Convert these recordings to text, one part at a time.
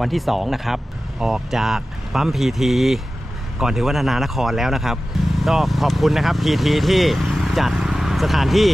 วันที่ 2 นะครับ ออกจากปั๊มพีทีก่อนถึงวัฒนานครแล้วนะครับก็ขอบคุณนะครับพีทีที่จัดสถานที่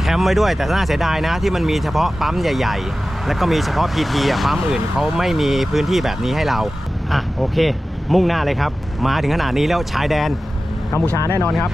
แคมป์ไว้ด้วยแต่น่าเสียดายนะที่มันมีเฉพาะปั๊มใหญ่ ๆ แล้วก็มีเฉพาะพีทีปั๊มอื่นเขาไม่มีพื้นที่แบบนี้ให้เราอะโอเค มุ่งหน้าเลยครับ มาถึงขนาดนี้แล้วชายแดนกัมพูชาแน่นอนครับ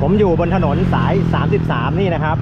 ผมอยู่บนถนนสาย 33 นี่นะครับ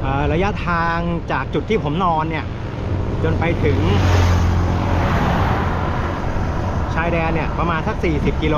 เอ่อ ระยะทางจากจุดที่ผมนอนเนี่ย จนไปถึง ชายแดนเนี่ย ประมาณสัก 40 กิโล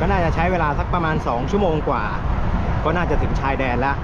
ก็น่าจะใช้เวลาสักประมาณ 2 ชั่วโมงกว่า ก็น่าจะถึงชายแดนแล้ว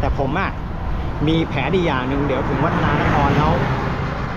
แต่ผมอะมีแผนอีกอย่างหนึ่งเดี๋ยวถึงวัฒนานครแล้ว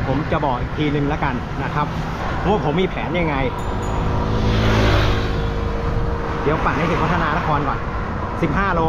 ผมจะบอกอีกทีนึงแล้วกันนะครับว่าผมมีแผนยังไง เดี๋ยวปั่นให้ถึงวัฒนานครก่อน 15 โล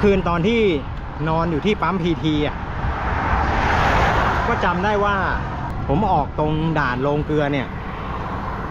คืนตอนที่นอนอยู่ที่ปั๊มพีทีอะ ก็จำได้ว่า ผมออกตรงด่านโรงเกลือเนี่ย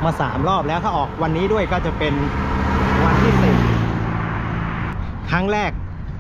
มาสามรอบแล้วถ้าออกวันนี้ด้วยก็จะเป็นวันที่สี่ครั้งแรก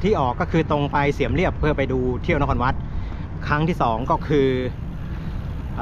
ที่ออกก็คือตรงไปเสียมเรียบเพื่อไปดูเที่ยวนครวัด ครั้งที่สองก็คือเอ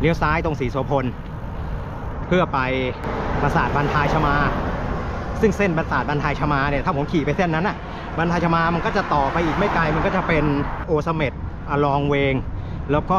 เลี้ยวซ้ายตรงสีโสพล เพื่อไปปราสาทบันทายชมา ซึ่งเส้นปราสาทบันทายชมาเนี่ยถ้าผมขี่ไปเส้นนั้นน่ะบันทายชมามันก็จะต่อไปอีกไม่ไกลมันก็จะเป็นโอสเมดอลองเวง แล้วก็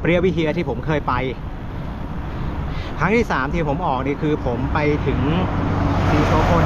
เปรียวิเฮียที่ผมเคยไป ครั้งที่สามที่ผมออกนี่คือผมไปถึงสีโสพล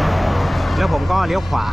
แล้วผมก็เลี้ยวขวา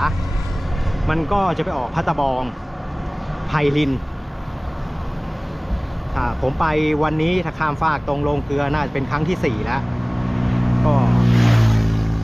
มันก็จะไปออกพัตตะบองไพลินผมไปวันนี้ถ้าข้ามฟากตรงลงเกลือน่าจะเป็นครั้งที่สี่แล้ว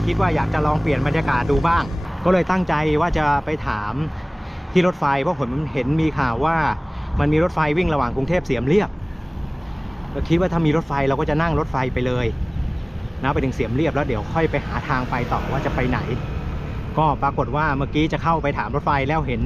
คิดว่าอยากจะลองเปลี่ยนบรรยากาศดูบ้าง ก็เลยตั้งใจว่าจะไปถามที่รถไฟ เพราะผมเห็นมีข่าวว่ามันมีรถไฟวิ่งระหว่างกรุงเทพเสียมเรียบก็คิดว่าถ้ามีรถไฟเราก็จะนั่งรถไฟไปเลยนะไปถึงเสียมเรียบแล้วเดี๋ยวค่อยไปหาทางไปต่อว่าจะไปไหน ก็ปรากฏว่าเมื่อกี้จะเข้าไปถามรถไฟแล้วเห็น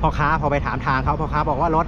พ่อค้าพอไปถามทางเขาพ่อค้าบอกว่ารถ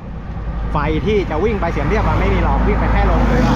ไฟที่จะวิ่งไปเสียมเรียบมันไม่มีหรอกวิ่งไปแค่ลงเรือ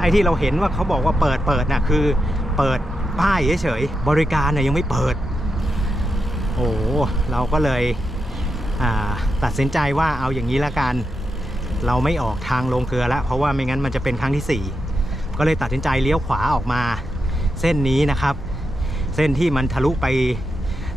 ไอ้ที่เราเห็นว่าเขาบอกว่าเปิดเปิดน่ะคือเปิดป้ายเฉยๆบริการเนี่ยยังไม่เปิด โอ้เราก็เลยตัดสินใจว่าเอาอย่างนี้ละกัน เราไม่ออกทางลงเกลือแล้วเพราะว่าไม่งั้นมันจะเป็นครั้งที่ 4 ก็เลยตัดสินใจเลี้ยวขวาออกมา เส้นนี้นะครับ เส้นที่มันทะลุไป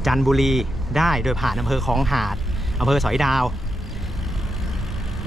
จันทบุรีได้โดยผ่านอำเภอคลองหาดอำเภอสอยดาว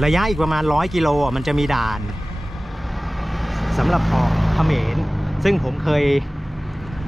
ระยะอีกประมาณ 100 กิโลมันจะมีด่าน สำหรับออกเขมร ซึ่งผมเคย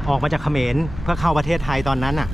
ออกมาจากเขมรเพื่อเข้าประเทศไทยตอนนั้นน่ะ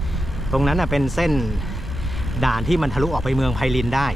ตรงนั้นน่ะเป็นเส้นด่านที่มันทะลุออกไปเมืองไพลินได้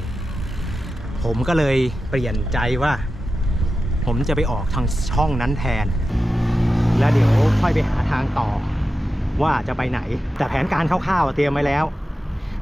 ผมก็เลยเปลี่ยนใจว่า ผมจะไปออกทางช่องนั้นแทน แล้วเดี๋ยวค่อยไปหาทางต่อ ว่าจะไปไหน แต่แผนการคร่าวๆเตรียมไว้แล้ว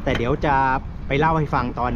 แต่เดี๋ยวจะไปเล่าให้ฟังตอน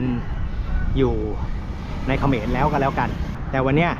อยู่ในเขมรแล้วก็แล้วกัน แต่วันเนี้ย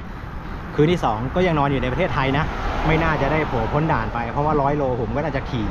คืนที่ 2 ก็ยังนอนอยู่ในประเทศไทยนะ ไม่น่าจะได้โผล่พ้นด่านไป เพราะว่าร้อยโลผมก็น่าจะขี่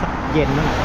สักเย็นนั่นแหละ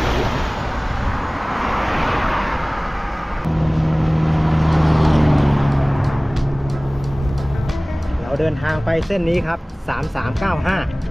เราเดินทางไปเส้นนี้ครับ 3395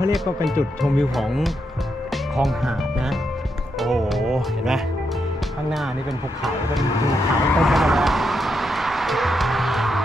เขาเรียกว่าเป็นจุดชมวิวของคลองหาดนะ โอ้โห เห็นไหมข้างหน้านี่เป็นภูเขาเป็นภูเขาเต็มไปหมดเลย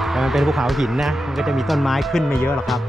แต่มันเป็นภูเขาหินนะ มันก็จะมีต้นไม้ขึ้นไม่เยอะหรอกครับ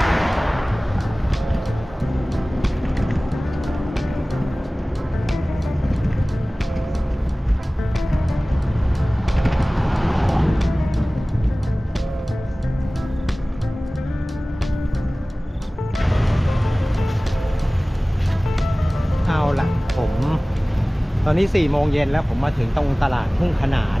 ตอนนี้4ี่โมงเย็นแล้วผมมาถึงตรงตลาดทุ่งขนาน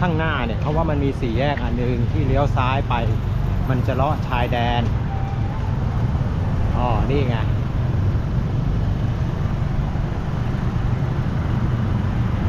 ข้างหน้าเนี่ยเพราะว่ามันมีสี่แยกอันหนึ่งที่เลี้ยวซ้ายไป มันจะเลาะชายแดนอ๋อนี่ไง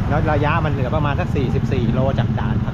แล้วระยะมันเหลือประมาณสัก 44 โลจากด่านพั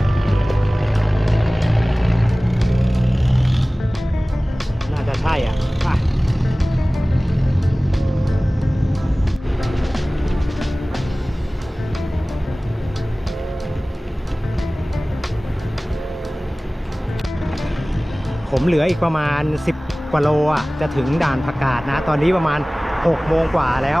เหลืออีกประมาณ 10กว่าโลอะจะถึงด่านผักกาดนะ ตอนนี้ประมาณ6โมงกว่าแล้ว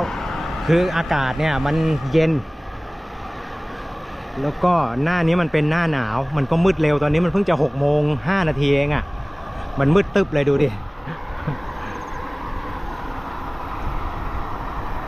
คืออากาศเนี่ยมันเย็น แล้วก็หน้านี้มันเป็นหน้าหนาว มันก็มืดเร็วตอนนี้มันเพิ่งจะ6โมง5นาทีเองอะ มันมืดตึ๊บเลยดูดิ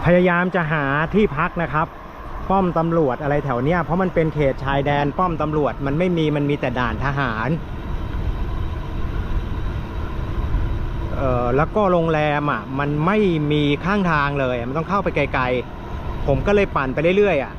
พยายามจะหาที่พักนะครับ ป้อมตำรวจอะไรแถวเนี้ยเพราะมันเป็นเขตชายแดนป้อมตำรวจมันไม่มีมันมีแต่ด่านทหาร เอ่อ แล้วก็โรงแรมอะมันไม่มีข้างทางเลย มันต้องเข้าไปไกลๆ ผมก็เลยปั่นไปเรื่อยๆอะ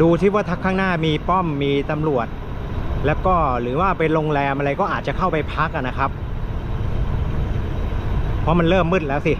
ดูที่ว่าทักข้างหน้ามีป้อมมีตำรวจ แล้วก็หรือว่าเป็นโรงแรมอะไรก็อาจจะเข้าไปพักะนะครับ เพราะมันเริ่มมืดแล้วสิ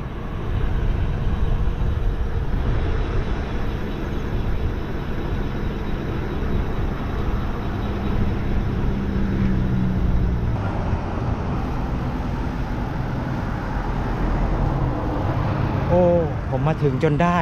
โอ้ ผ มาถึงจนได้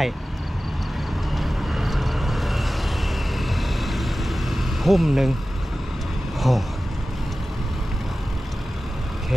ทุ่มหนึ่งโอ้โอเค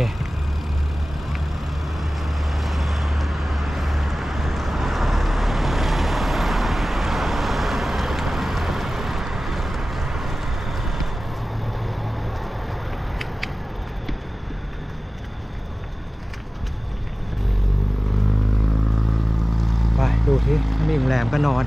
ไป ดูที่ถ้ามีโรงแรมก็นอน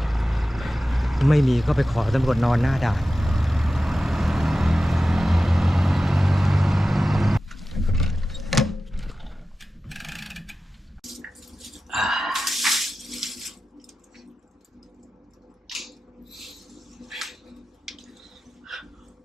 ไม่มีก็ไปขอตำรวจนอนหน้าด่าน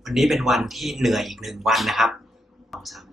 วันนี้เป็นวันที่เหนื่อยอีกหนึ่งวันนะครับ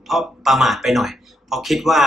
เพราะประมาทไปหน่อย เพราะคิดว่า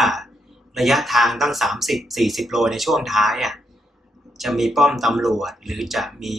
ระยะทางตั้ง 30-40 โลในช่วงท้ายอะ จะมีป้อมตำรวจ หรือจะมี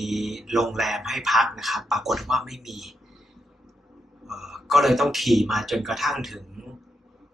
โรงแรมให้พักนะครับ ปรากฏว่าไม่มี ก็เลยต้องขี่มาจนกระทั่งถึง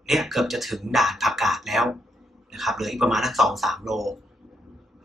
เนี่ยเกือบจะถึงด่านผักกาดแล้วนะครับเหลืออีกประมาณทั้งสองสามโล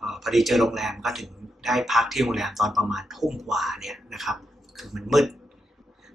ออพอดีเจอโรงแรมก็ถึงได้พักที่โรงแรมตอนประมาณทุ่มกว่าเนี่ยนะครับ คือมันมืด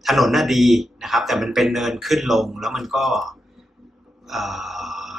ถนนน่ะดีนะครับ แต่มันเป็นเนินขึ้นลงแล้วมันก็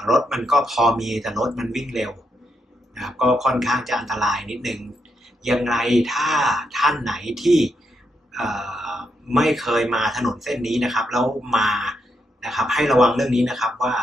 รถมันก็พอมีแต่รถมันวิ่งเร็ว นะครับก็ค่อนข้างจะอันตรายนิดนึงยังไงถ้าท่านไหนที่ไม่เคยมาถนนเส้นนี้นะครับ แล้วมานะครับให้ระวังเรื่องนี้นะครับว่า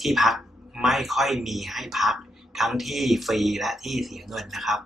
ที่พักไม่ค่อยมีให้พักทั้งที่ฟรีและที่เสียเงินนะครับ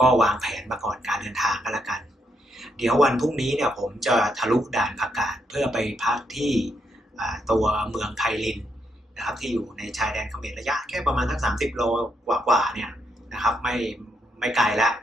ก็วางแผนมาก่อนการเดินทางก็แล้วกัน เดี๋ยววันพรุ่งนี้เนี่ยผมจะทะลุด่านผักกาดเพื่อไปพักที่ตัวเมืองไพลิน นะครับที่อยู่ในชายแดนเขมรระยะแค่ประมาณสัก30 โลกว่าๆเนี่ยนะครับไม่ไม่ไกลแล้ว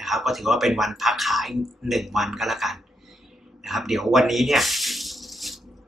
นะครับก็ถือว่าเป็นวันพักขายหนึ่งวันก็แล้วกันนะครับเดี๋ยววันนี้เนี่ย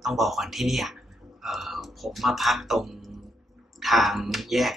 ต้องบอกก่อนที่นี่ผมมาพักตรงทางแยก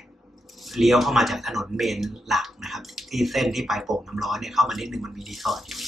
เลี้ยวเข้ามาจากถนนเมนหลักนะครับ ที่เส้นที่ไปโป่งน้ำร้อนเนี่ยเข้ามานิดนึงมันมีรีสอร์ทอยู่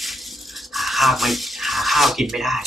หาข้าวไม่หาข้าวกินไม่ได้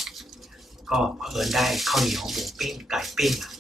ก็เผอิญได้ข้าวเหนียวหมูปิ้งไก่ปิ้งอะ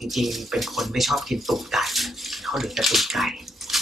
จริงๆ เป็นคนไม่ชอบกินตูดไก่เขาเหลือแต่ตูดไก่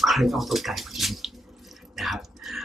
ก็เลยต้องตูดไก่มากินนะครับ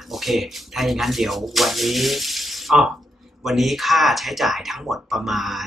โอเค ถ้าอย่างนั้นเดี๋ยววันนี้อ๋อวันนี้ค่าใช้จ่ายทั้งหมดประมาณ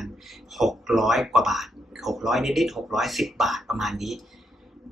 600 กว่าบาท 600 นิดๆ610 บาทประมาณนี้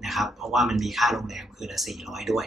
นะครับ เพราะว่ามันมีค่าโรงแรมคือละ400 ด้วย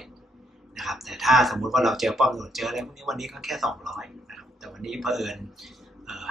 นะครับ แต่ถ้าสมมุติว่าเราเจอป้อมตำรวจเจออะไรพวกนี้วันนี้ก็แค่ 200นะครับ แต่วันนี้เผอิญ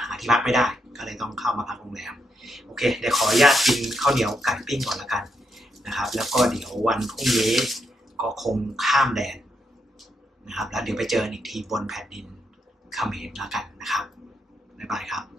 หาที่พักไม่ได้ ก็เลยต้องเข้ามาพักโรงแรม โอเค เดี๋ยวขออนุญาตกินข้าวเหนียวไก่ปิ้งก่อนละกันนะครับ แล้วก็เดี๋ยววันพรุ่งนี้ก็คงข้ามแดนนะครับ แล้วเดี๋ยวไปเจออีกทีบนแผ่นดินเขมรละกันนะครับบ๊ายบายครับ